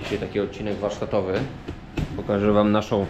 Dzisiaj taki odcinek warsztatowy. Pokażę Wam naszą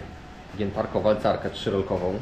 giętarko-walcarkę trzyrolkową.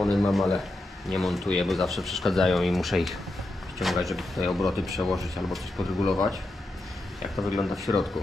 Osłony mam, ale nie montuję, bo zawsze przeszkadzają i muszę ich ściągać, żeby tutaj obroty przełożyć albo coś podregulować. Jak to wygląda w środku?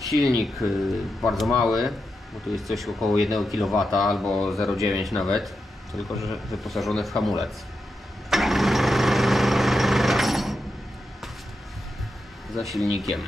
Silnik y, bardzo mały, bo tu jest coś około 1 kW albo 0,9 nawet, tylko że wyposażony w hamulec. Za silnikiem.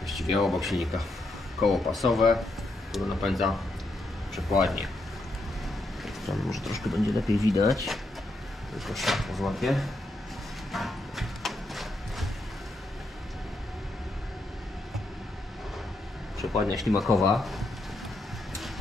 Właściwie obok silnika. Koło pasowe, które napędza przekładnie. Tam może troszkę będzie lepiej widać. Tylko światło złapię. Przekładnia ślimakowa.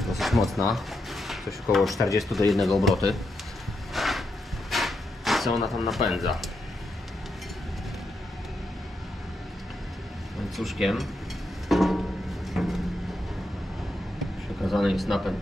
Dosyć mocna. Coś około 40 do 1 obroty. I co ona tam napędza? Łańcuszkiem przekazany jest napęd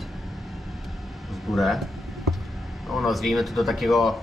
w górę. No, nazwijmy to do takiego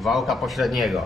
wałka pośredniego.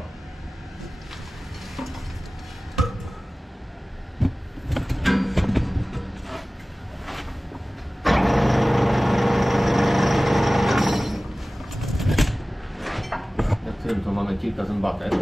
Na którym to mamy kilka zębatek.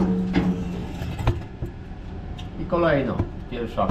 I kolejno, pierwsza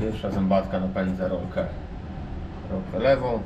Pierwsza zębatka napędza rolkę, rolkę lewą,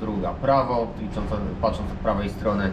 druga prawą, licząc, patrząc od prawej strony.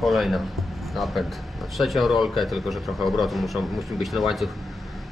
Kolejna napęd na trzecią rolkę, tylko że trochę obrotu muszą, musi być ten łańcuch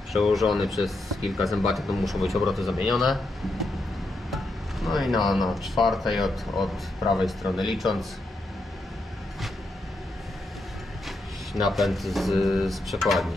przełożony przez kilka zębatek, to muszą być obroty zamienione. No i na, na czwartej od, od prawej strony licząc napęd z, z przekładni.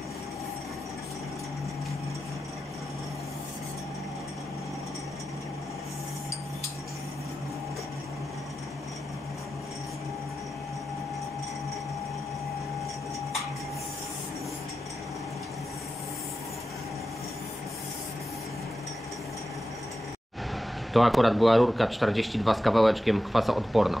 To akurat była rurka 42 z kawałeczkiem kwasa odporna.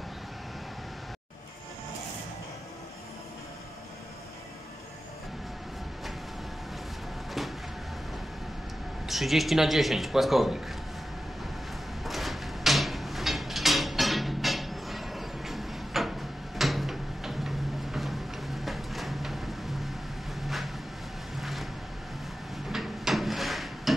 Trzydzieści na 10 płaskownik.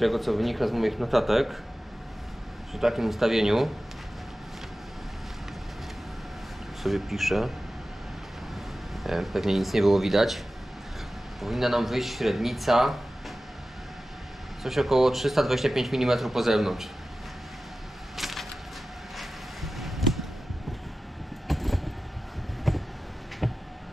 Tego co wynika z moich notatek, przy takim ustawieniu sobie piszę. E, Pewnie nic nie było widać. Powinna nam wyjść średnica coś około 325 mm po zewnątrz.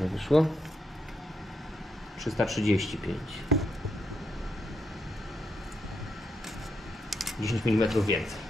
Ile wyszło? 335. 10 mm więcej.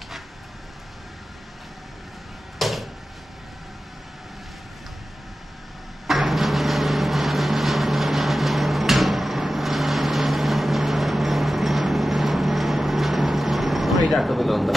No i tak to wygląda.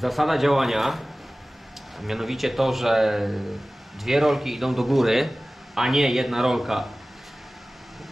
Zasada działania, mianowicie to, że dwie rolki idą do góry, a nie jedna rolka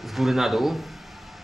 z góry na dół,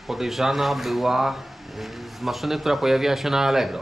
podejrzana była y, z maszyny, która pojawiła się na Allegro.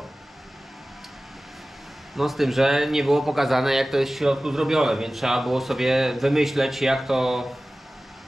No z tym, że nie było pokazane jak to jest w środku zrobione, więc trzeba było sobie wymyśleć jak to,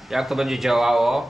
jak to będzie działało,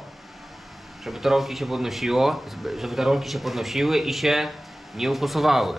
żeby te rolki się podnosiło, żeby te rolki się podnosiły i się nie uposowały.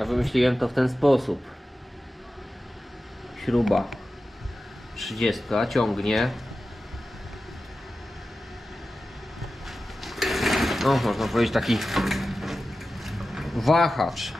Ja wymyśliłem to w ten sposób. Śruba 30 ciągnie. No, można powiedzieć taki wahacz.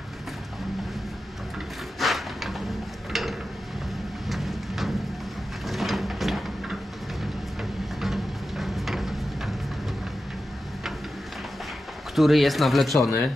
Który jest nawleczony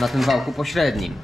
na tym wałku pośrednim.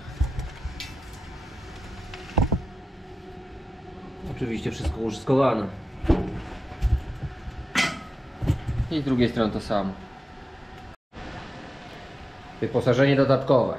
Oczywiście wszystko użytkowane. I z drugiej strony to samo. Wyposażenie dodatkowe.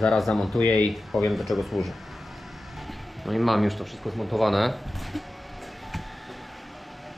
Zaraz zamontuję i powiem do czego służy. No i mam już to wszystko zmontowane.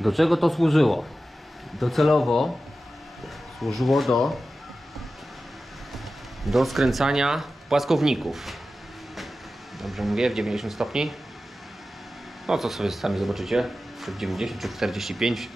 Do czego to służyło? Docelowo służyło do do skręcania płaskowników. Dobrze mówię, w 90 stopni. No co sobie sami zobaczycie, czy w 90, czy w 45,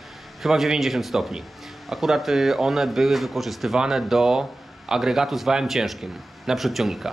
chyba w 90 stopni. Akurat y, one były wykorzystywane do agregatu z wałem ciężkim, na przód-ciągnika.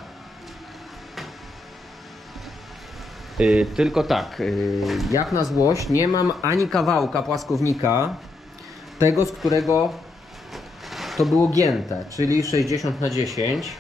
Y, tylko tak, y, jak na złość, nie mam ani kawałka płaskownika, tego z którego to było gięte, czyli 60 na 10.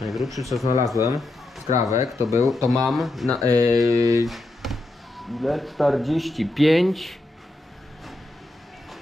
Najgrubszy co znalazłem skrawek to był, to mam na yy, ile? 45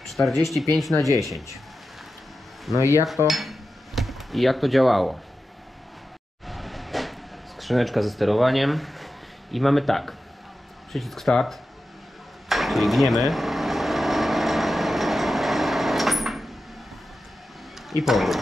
45 na 10. No i jak to i jak to działało? Skrzyneczka ze sterowaniem i mamy tak. Przycisk start, czyli gniemy. I powrót.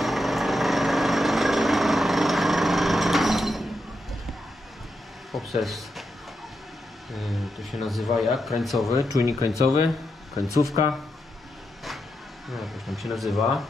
Poprzez yy, to się nazywa jak? Krańcowy, czujnik krańcowy, końcówka. No, jakoś tam się nazywa.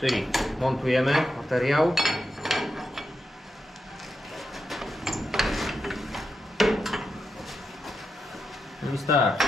Czyli montujemy materiał. No i start.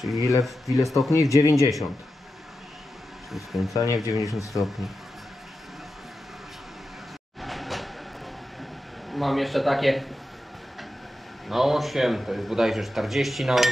Czyli ile, w ile stopni? W 90. Czyli skręcanie w 90 stopni. mam jeszcze takie na 8, to jest bodajże 40 na 8.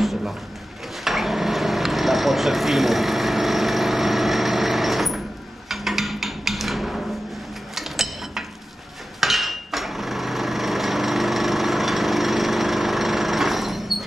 Jeszcze dla, dla potrzeb filmu.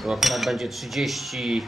To akurat będzie 30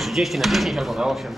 30 na 10 albo na 8.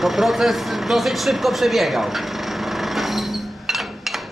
To proces dosyć szybko przebiegał.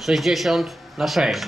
60 na 6.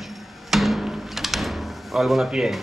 Albo na 5.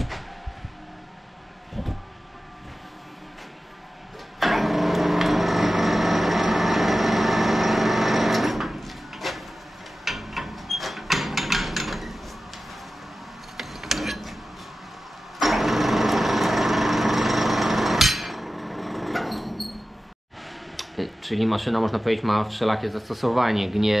Czyli maszyna, można powiedzieć, ma wszelakie zastosowanie. Gnie,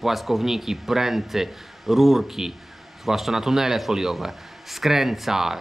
płaskowniki, pręty, rurki, zwłaszcza na tunele foliowe. Skręca.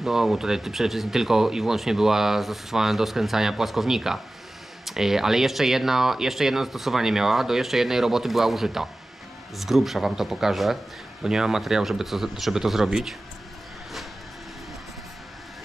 No, tutaj przede wszystkim tylko i wyłącznie była zastosowana do skręcania płaskownika. Yy, Ale jeszcze, jedna, jeszcze jedno zastosowanie miała, do jeszcze jednej roboty była użyta. Z grubsza Wam to pokażę, bo nie mam materiału, żeby to, żeby to zrobić.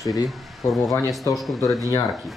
Czyli formowanie stożków do redliniarki.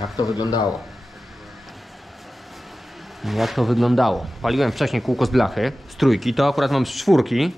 Jak to wyglądało? Jak to wyglądało? Paliłem wcześniej kółko z blachy, z trójki, to akurat mam z czwórki,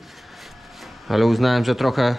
ale uznałem, że trochę,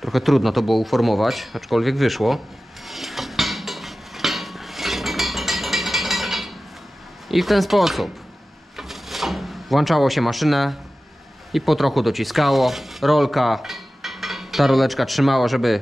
trochę trudno to było uformować, aczkolwiek wyszło. I w ten sposób włączało się maszynę i po trochu dociskało. Rolka, ta roleczka trzymała, żeby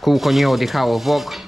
kółko nie odjechało w bok.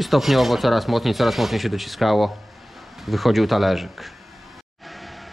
I stopniowo coraz mocniej, coraz mocniej się dociskało. Wychodził talerzyk.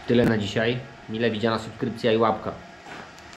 Tyle na dzisiaj. Mile widziana subskrypcja i łapka.